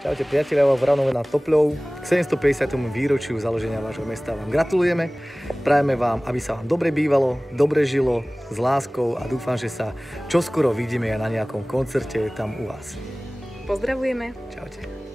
Čaute priatelia, Vranové nad Topľou. K 750. výročiu založenia vášho mesta vám gratulujeme. Prajeme vám, aby sa vám dobre bývalo, dobre žilo, s láskou a dúfam, že sa čoskoro vidíme aj na nejakom koncerte tam u vás. Pozdravujeme. Čaute.